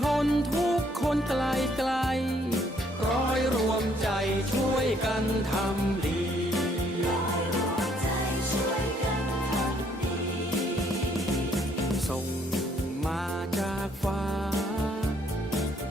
ทุกคนไกลไกล ร้อยรวมใจช่วยกันทำดีส่งมาจากฟ้า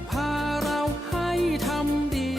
พาเราให้ทำดี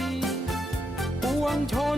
ปวงชน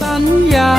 สัญญา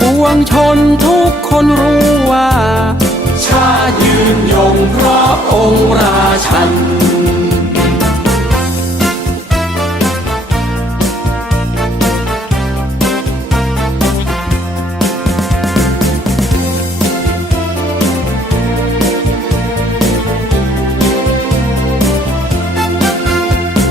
ปวงชนทุกคนรู้ว่า ชายืนยงเพราะองค์ราชัน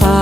สา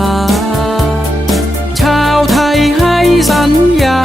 ชาวไทยให้สัญญา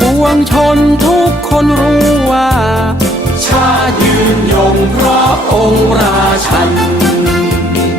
ปวงชนทุกคนรู้ว่า ชาติยืนยงเพราะองค์ราชัน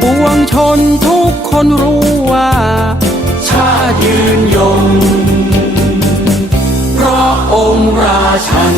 ปวงชนทุกคนรู้ว่า ชาติยืนยง เพราะองค์ราชัน